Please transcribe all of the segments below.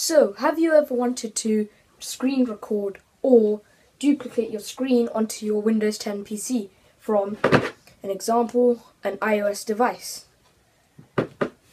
So, have you ever wanted to screen record or duplicate your screen onto your Windows 10 PC from an example, an iOS device?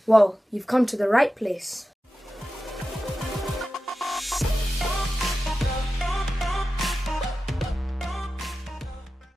Well, you've come to the right place.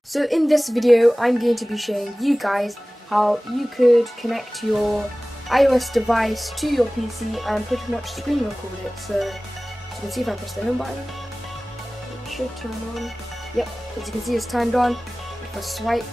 So in this video, I'm going to be showing you guys how you could connect your iOS device to your PC and pretty much screen record it. So as you can see if I press the home button, it should turn on. Yep, as you can see it's turned on. If I swipe,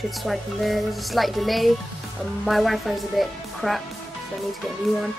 should swipe in there. There's a slight delay. Um, my Wi-Fi is a bit crap, so I need to get a new one.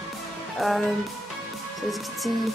Um, so as you can see,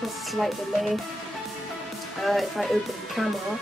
there's a slight delay. Uh, if I open the camera,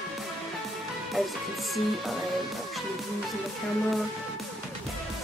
as you can see I'm actually using the camera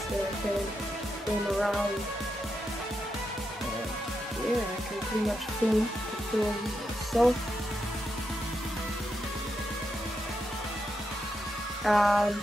so I can film around. And yeah I can pretty much film, film myself. And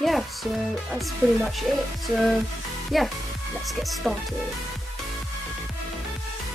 yeah so that's pretty much it. So yeah let's get started.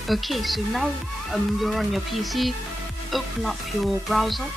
Okay, so now um, you're on your PC, open up your browser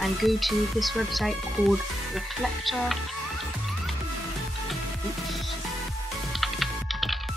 and go to this website called Reflector oops,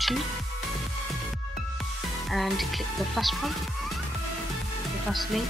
2 and click the first one, the first link.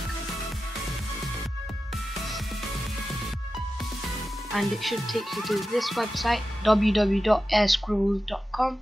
And it should take you to this website www.airsquirrels.com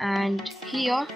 and here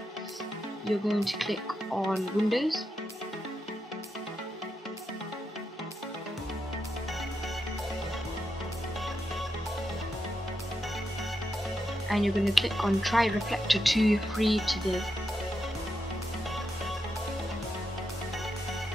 you're going to click on Windows and you're going to click on try reflector 2 free today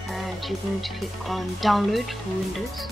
and you're going to click on download for Windows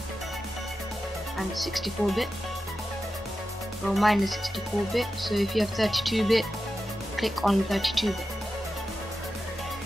and 64-bit well mine is 64-bit so if you have 32-bit click on 32-bit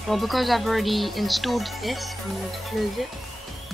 well because I've already installed this I'm going to close it.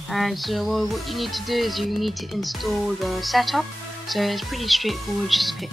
And so well, what you need to do is you need to install the setup. So it's pretty straightforward just click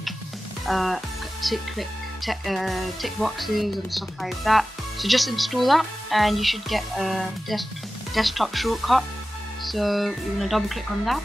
uh, tick, click tick, uh, tick boxes and stuff like that. So just install that and you should get a des desktop shortcut. So you're going to double click on that.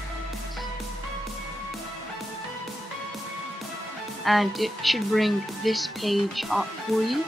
And it should bring this page up for you.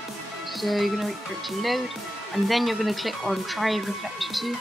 So you're going to wait for it to load and then you're going to click on try reflector 2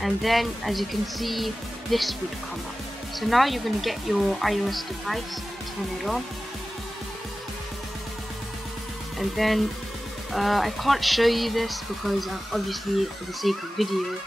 and then as you can see this would come up so now you're going to get your iOS device turn it on. And then uh, I can't show you this because uh, obviously for the sake of video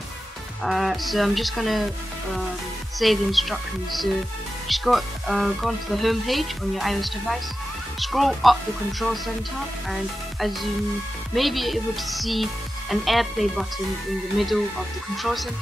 uh, so I'm just gonna um, say the instructions. So just go, uh, go onto the home page on your iOS device scroll up the control center and as you may be able to see an airplay button in the middle of the control center.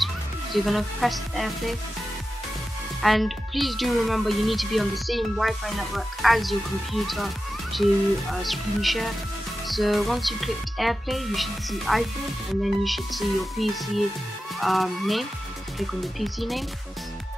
So you're gonna press airplay and please do remember you need to be on the same Wi-Fi network as your computer to uh, screen share. So once you clicked AirPlay you should see iPhone and then you should see your PC um, name. Click on the PC name.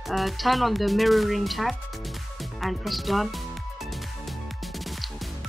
Uh, turn on the mirroring tab and press done.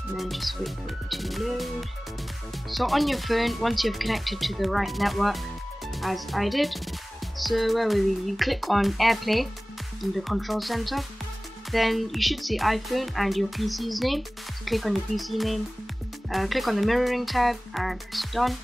And then just wait for it to load. So on your phone once you've connected to the right network as I did so where were we? You click on AirPlay in the control center. Then you should see iPhone and your PC's name. So click on your PC name uh, click on the mirroring tab and press done.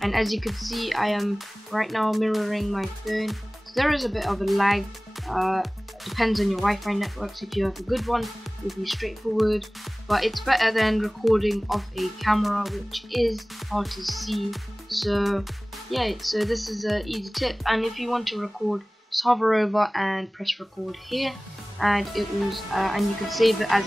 And as you can see I am right now mirroring my phone. So there is a bit of a lag uh, depends on your Wi-Fi networks. If you have a good one it will be straightforward but it's better than recording off a camera which is hard to see. So yeah so this is an easy tip. And if you want to record just hover over and press record here. And it will uh, and you can save it as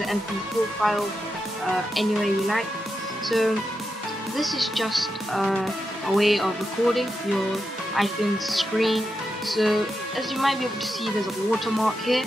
an mp4 file uh, you like. So this is just uh, a way of recording your iPhone screen. So as you might be able to see there's a watermark here.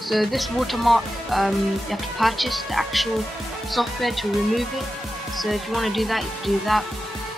So this watermark um, you have to purchase the actual software to remove it. So if you want to do that you can do that.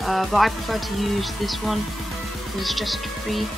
Uh, but I prefer to use this one. Because it's just free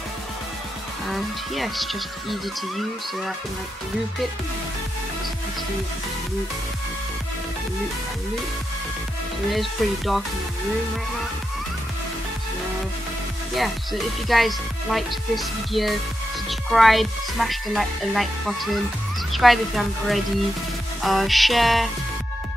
and yeah it's just easy to use so I can like loop it just loop, loop loot. So it is pretty dark in my room right now. So yeah, so if you guys liked this video, subscribe, smash the like, the like button, subscribe if you haven't already, uh, share,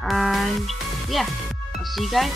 and yeah, I'll see you guys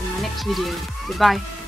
in my next video. Goodbye.